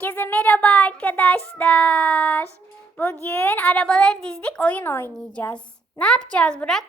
Herkese merhaba arkadaşlar. Bugün arabaları dizdik oyun oynayacağız. Ne yapacağız Burak?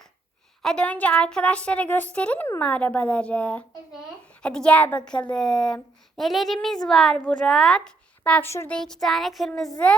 Hadi önce arkadaşlara gösterelim mi arabaları? Evet. Hadi gel bakalım. Nelerimiz var Burak? Bak şurada iki tane kırmızı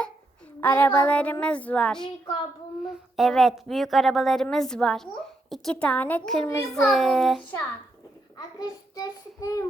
arabalarımız var. Büyük ablamız Evet büyük arabalarımız var. bu. İki tane Bu büyük kırmızı. Arkadaşlar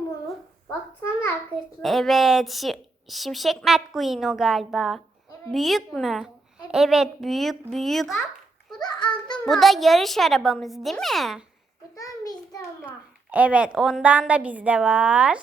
bunu. Baksana arkadaşlar. Evet şi- Şimşek McQueen o galiba. Evet, Büyük mü? Evet. Evet büyük büyük. Bak bu da aldım. Bu da yarış arabamız değil mi? Bu da bizde ama. Evet ondan da bizde var.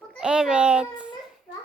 Bu da Evet. var.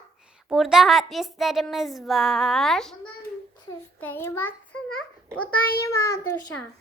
Burada Wheels'larımız var. Bunun süsleri baksana. Bu dayım aldı şu an.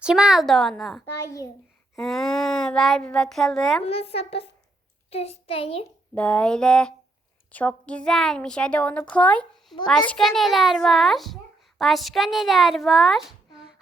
Kim aldı onu? Dayı. Hı, ver bir bakalım. Bunun sapı süsleri. Böyle. Çok güzelmiş. Hadi onu koy. Bu Başka neler var? süsleri. Başka neler var?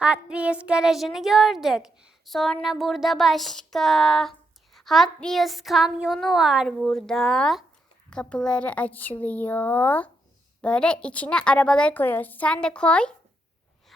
Hot Wheels garajını gördük. Sonra burada başka Hot Wheels kamyonu var burada. Kapıları açılıyor. Böyle içine arabaları koyuyoruz. Sen de koy.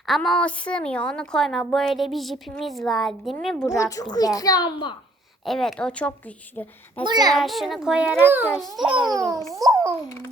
Ama o sığmıyor. Onu koyma. Böyle bir jipimiz var değil mi Burak Bu çok bir de? ama. Evet o çok güçlü. Mesela Buraya, şunu koyarak gösterebiliriz.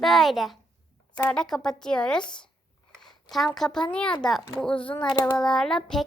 Böyle. Sonra kapatıyoruz. Tam kapanıyor da bu uzun arabalarla pek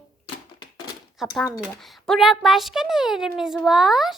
kapanmıyor. Burak başka nelerimiz var?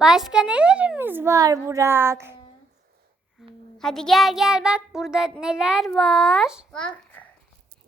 Başka nelerimiz var Burak? Hadi gel gel bak burada neler var. Bak.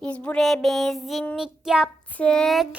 Biz buraya benzinlik yaptık.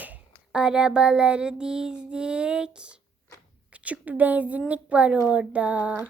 Arabaları dizdik. Küçük bir benzinlik var orada.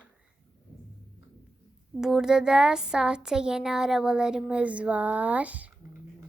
Burada da sahte yeni arabalarımız var.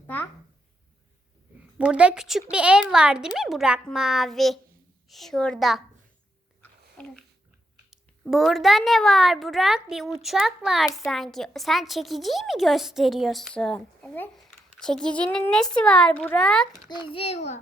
Bak. Burada küçük bir ev var değil mi Burak mavi? Şurada. Burada ne var Burak? Bir uçak var sanki. Sen çekiciyi mi gösteriyorsun? Evet. Çekicinin nesi var Burak? Güzel var.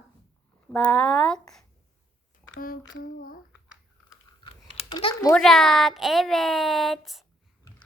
Bak. Altın var. Burak evet.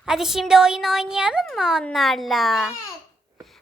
Hadi şimdi oyun oynayalım mı onlarla? Evet.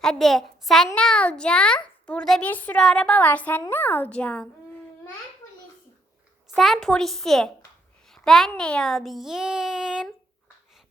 Hadi sen ne alacaksın? Burada bir sürü araba var. Sen ne alacaksın? Hmm, Ben polisim. Sen polisi. Ben ne alayım?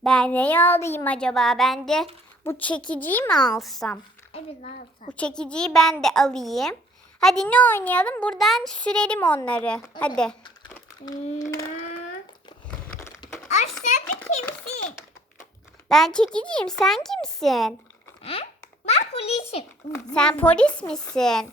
Ben ne alayım acaba? Ben de bu çekiciyi mi alsam? Evet alsam. Bu çekiciyi ben de alayım. Hadi ne oynayalım? Buradan sürelim onları. Hadi. Hmm. Aşağıda kimsin? Ben çekiciyim. Sen kimsin? Ha? Ben polisim. Sen polis misin?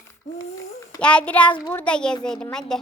Gel biraz burada gezelim hadi.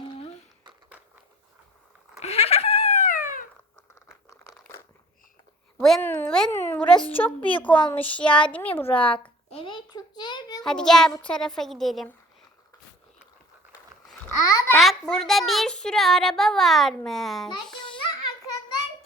Vın vın burası çok büyük olmuş ya değil mi Burak? evet çok bir Hadi gel bu tarafa gidelim. Aa, Bak burada bir sürü araba varmış. Bence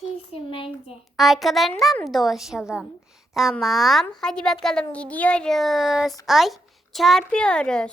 tilsin bence. Arkalarından mı dolaşalım? Tamam. Hadi bakalım gidiyoruz. Ay çarpıyoruz.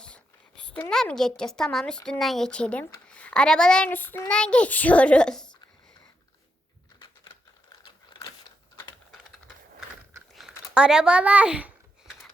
Üstünden mi geçeceğiz? Tamam üstünden geçelim. Arabaların üstünden geçiyoruz. Arabalar.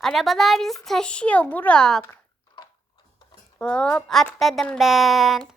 Arabalar bizi taşıyor Burak. Hop atladım ben.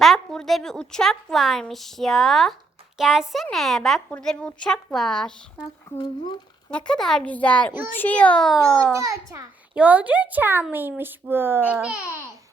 Bak burada bir uçak varmış ya. Gelsene. Bak burada bir uçak var. Bak bu. Ne kadar güzel uçuyor. Yolcu uçağı. Yolcu uçağı mıymış bu? Evet.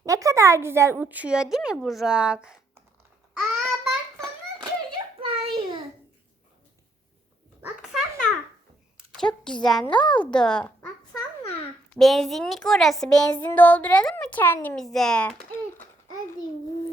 Ne kadar güzel uçuyor değil mi Burak? Aa bak sana çocuk var. Baksana. Çok güzel. Ne oldu? Baksana. Benzinlik orası. Benzin dolduralım mı kendimize? Evet.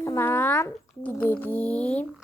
Tamam. Gidelim.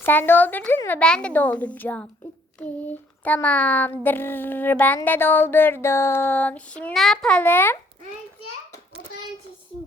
Sen doldurdun mu? Ben de dolduracağım. Bitti. Tamam. Dırr, ben de doldurdum. Şimdi ne yapalım? Önce buradan çizim.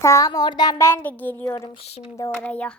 Tamam oradan ben de geliyorum şimdi oraya.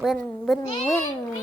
Vın vın vın.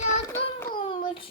Yardım bulmuş.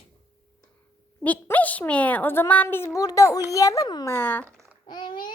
Bitmiş mi? O zaman biz burada uyuyalım mı? Benim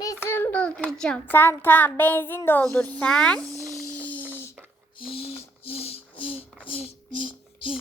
bizim dolduracağım. Sen tamam benzin doldur sen.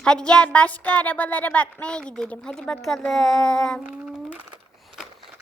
Hadi gel başka arabalara bakmaya gidelim. Hadi bakalım.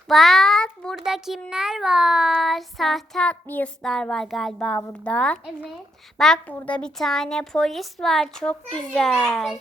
Bak burada kimler var? Sahte atlayışlar var galiba burada. Evet. Bak burada bir tane polis var. Çok güzel.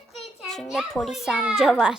İçinde polis amca var.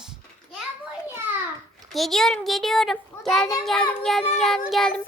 Geliyorum geliyorum. Geldim geldim geldim geldim geldim.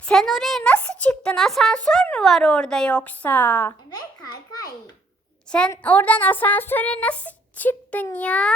Sen oraya nasıl çıktın? Asansör mü var orada yoksa? Evet kaykay. Sen oradan asansöre nasıl çıktın ya?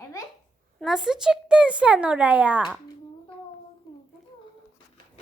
Evet. Nasıl çıktın sen oraya?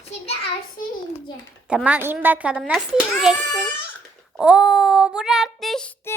Şimdi aşağı ineceğim. Tamam in bakalım. Nasıl ineceksin? Oo Burak düştü.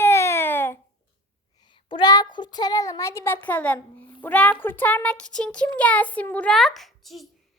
Burak'ı kurtaralım hadi bakalım. Burak'ı kurtarmak için kim gelsin Burak?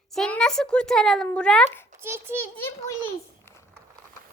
Seni nasıl kurtaralım Burak? Çeçici polis.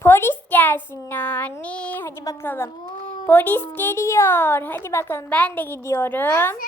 Polis gelsin nani. Hadi bakalım. Polis geliyor. Hadi bakalım ben de gidiyorum.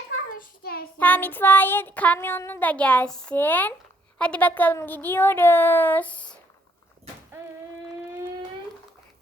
Tamam itfaiye kamyonu da gelsin. Hadi bakalım gidiyoruz.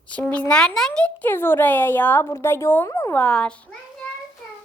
Şimdi biz nereden geçeceğiz oraya ya? Burada yol mu var? Ben nerede?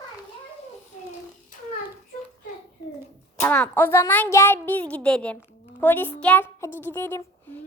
Ben neredesin? Ama çok kötü. Tamam o zaman gel biz gidelim. Polis gel hadi gidelim.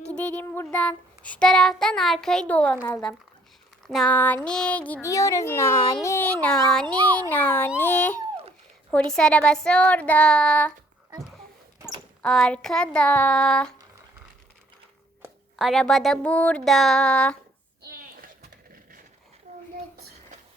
Gidelim buradan. Şu taraftan arkayı dolanalım. Nani gidiyoruz nani nani nani. Polis arabası orada. Arkada. Araba da burada.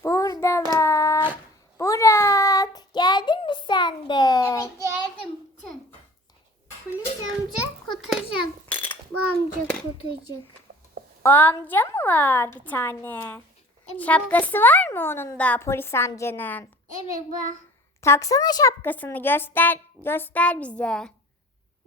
Buradalar. Burak geldin mi sen de? Evet geldim. Tın. Polis amca kurtaracak. Bu amca kurtaracak. O amca mı var bir tane? E, bu- Şapkası var mı onun da polis amcanın? Evet bak. Taksana şapkasını göster göster bize.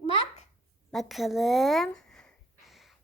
Bak. Bakalım.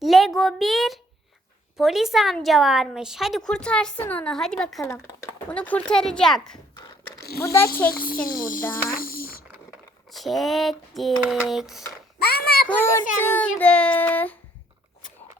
Lego bir polis amca varmış. Hadi kurtarsın onu. Hadi bakalım. Bunu kurtaracak. Bu da çeksin buradan. Çektik. Kurtuldu.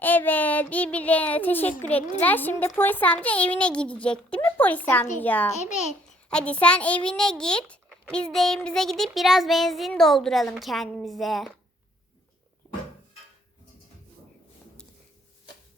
Evet birbirlerine teşekkür ettiler. Şimdi polis amca evine gidecek değil mi polis amca? Evet. Hadi sen evine git. Biz de evimize gidip biraz benzin dolduralım kendimize.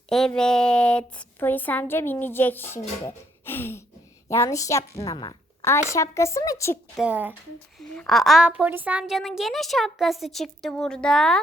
Evet. Polis amca binecek şimdi. Yanlış yaptın ama. Aa şapkası mı çıktı? Aa polis amcanın gene şapkası çıktı burada.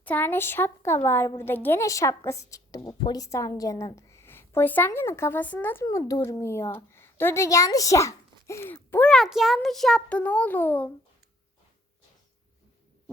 Bir tane şapka var burada. Gene şapkası çıktı bu polis amcanın. Polis amcanın kafasında da mı durmuyor? Dur dur yanlış yap. Burak yanlış yaptın oğlum.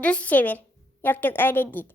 Düz çevir. Yok yok öyle değil.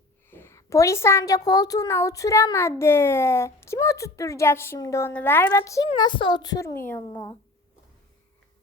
Polis amca koltuğuna oturamadı. Kim oturtturacak şimdi onu? Ver bakayım nasıl oturmuyor mu?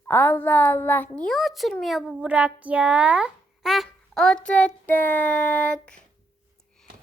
Allah Allah. Niye oturmuyor bu Burak ya? Heh oturttuk.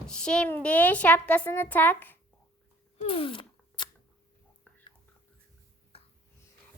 Şimdi şapkasını tak.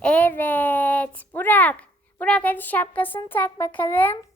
Evet. Burak. Burak hadi şapkasını tak bakalım.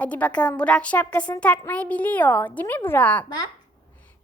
Hadi bakalım Burak şapkasını takmayı biliyor. Değil mi Burak? Bak.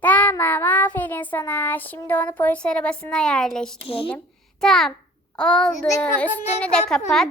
Tamam aferin sana. Şimdi onu polis arabasına yerleştirelim. tamam. Oldu. De Üstünü de kapat.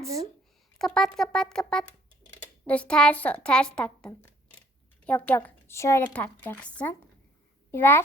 Kapat kapat kapat. Dur ters, ters taktın. Yok yok. Şöyle takacaksın. Bir ver.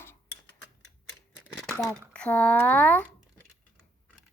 Bir dakika.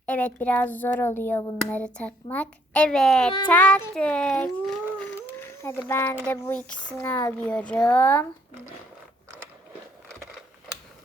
Evet biraz zor oluyor bunları takmak. Evet taktık. Hadi ben de bu ikisini alıyorum.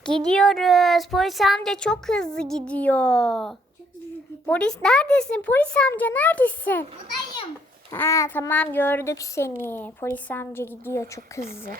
Gidiyoruz. Polis amca çok hızlı gidiyor. Polis neredesin? Polis amca neredesin? Buradayım. Ha tamam gördük seni. Polis amca gidiyor çok hızlı.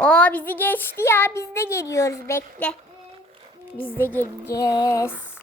Oo bizi geçti ya. Biz de geliyoruz. Bekle. Biz de geleceğiz.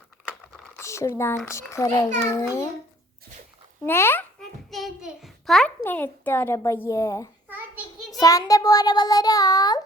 Şuradan çıkaralım. Ne? Dedi. Park mı etti arabayı? Hadi gidelim. Sen de bu arabaları al.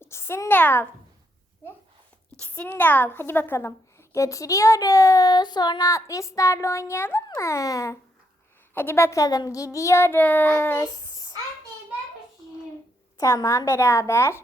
İkisini de al. İkisini de al. Hadi bakalım. Götürüyoruz. Sonra atlaslarla oynayalım mı? Hadi bakalım gidiyoruz. Anne. Tamam beraber.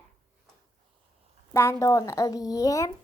Ben de onu alayım.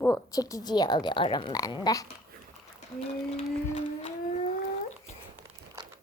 Bu çekiciyi alıyorum ben de.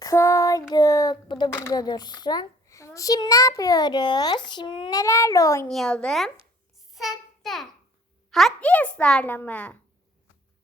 Koyduk. Bu da burada dursun. Şimdi ne yapıyoruz? Şimdi nelerle oynayalım? Sette. Hot Wheels'larla mı?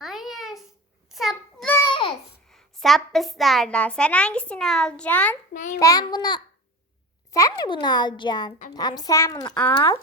Aynen. Sapız. Sappıslarla. Sen hangisini alacaksın? Ben, Ben bunu... Sen mi bunu alacaksın? Evet. Tamam sen bunu al.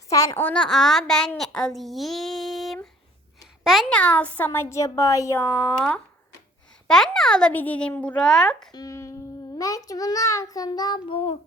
Sen onu al. Ben ne alayım? Ben ne alsam acaba ya? Ben ne alabilirim Burak? Hmm, belki bunun arkında bu.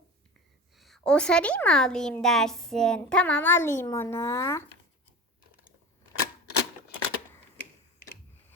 O sarıyı mı alayım dersin? Tamam alayım onu.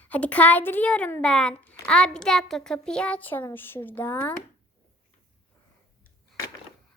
Hadi kaydırıyorum ben. Aa bir dakika kapıyı açalım şuradan.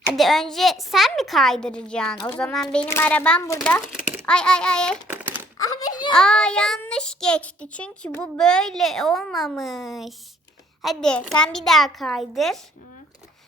Hadi önce sen mi kaydıracaksın? O zaman benim arabam burada. Ay ay ay. ay. Aa yanlış geçti çünkü bu böyle olmamış. Hadi sen bir daha kaydır.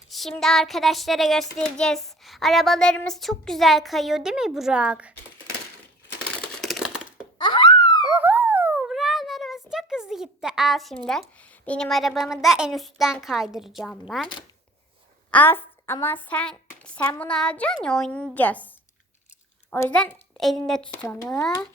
Şimdi arkadaşlara göstereceğiz. Arabalarımız çok güzel kayıyor değil mi Burak? Aha! Uhu! Burak'ın arabası çok hızlı gitti. Al şimdi. Benim arabamı da en üstten kaydıracağım ben. Al ama sen sen bunu alacaksın ya oynayacağız. O yüzden elinde tut onu.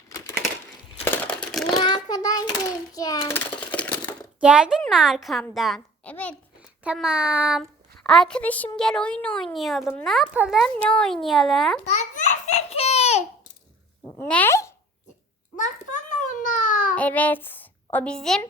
Ne arkadan geleceğim. Geldin mi arkamdan? Evet. Tamam. Arkadaşım gel oyun oynayalım. Ne yapalım? Ne oynayalım? Gazetesi. Ne? Baksana ona. Evet. O bizim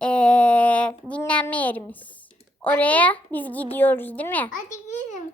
eee, dinlenme yerimiz. Oraya biz gidiyoruz değil mi? Hadi gidelim.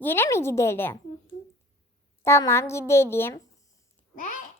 Yine mi gidelim? Tamam gidelim. Ve bu benim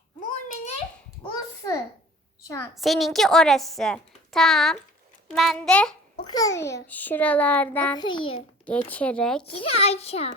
burası. Şu an. Seninki orası. Tamam. Ben de Okuyayım. şuralardan Okuyayım. geçerek Yine aşağı.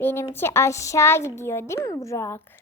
benimki aşağı gidiyor değil mi Burak?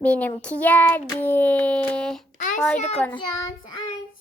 Benimki geldi. Koyduk onu. Aşağı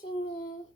seni.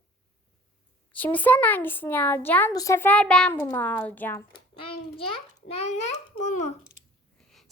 Şimdi sen hangisini alacaksın? Bu sefer ben bunu alacağım. Bence ben de bunu.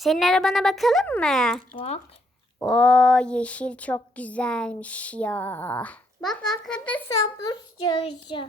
Senin arabana bakalım mı? Bak. Oo yeşil çok güzelmiş ya. Bak arkada sapız yazıyor.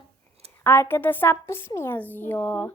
Arkada sappıs mı yazıyor?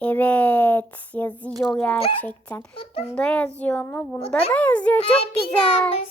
Evet yazıyor gerçekten. Bunda yazıyor mu? Bunda da yazıyor. Çok güzel.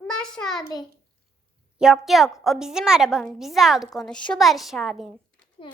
Baş abi. Yok yok o bizim arabamız. Biz aldık onu. Şu Barış abinin. Hı.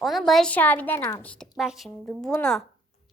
Onu Barış abiden almıştık. Bak şimdi bunu.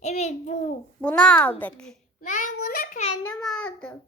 Evet bu. Bunu aldık. Ben bunu kendim aldım.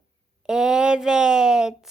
Evet.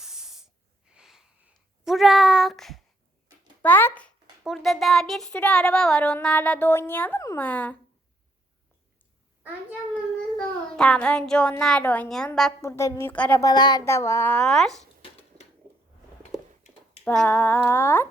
Burak. Bak. Burada daha bir sürü araba var. Onlarla da oynayalım mı? Anca bunu da oynayayım. Tamam önce onlarla oynayalım. Bak burada büyük arabalar da var. Bak.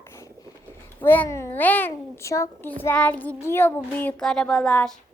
Vın vın. Çok güzel gidiyor bu büyük arabalar.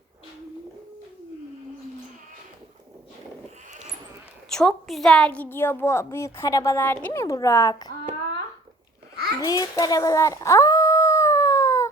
Çok güzel gidiyor bu büyük arabalar değil mi Burak? Aa. Büyük arabalar. Aa!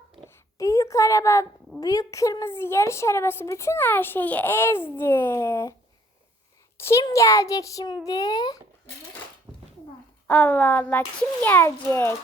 Büyük araba, büyük kırmızı yarış arabası bütün her şeyi ezdi. Kim gelecek şimdi? Allah Allah kim gelecek?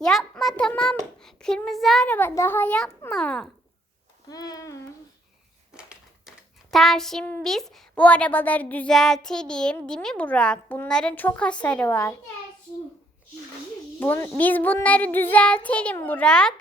Yapma tamam. Kırmızı araba daha yapma. Hmm. Tamam şimdi biz bu arabaları düzeltelim değil mi Burak? Bunların çok hasarı var. Bun- biz bunları düzeltelim Burak.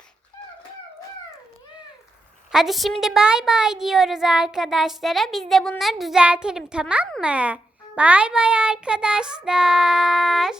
Hadi şimdi bay bay diyoruz arkadaşlara. Biz de bunları düzeltelim tamam mı? Bay bay arkadaşlar.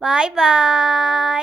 Bay bay.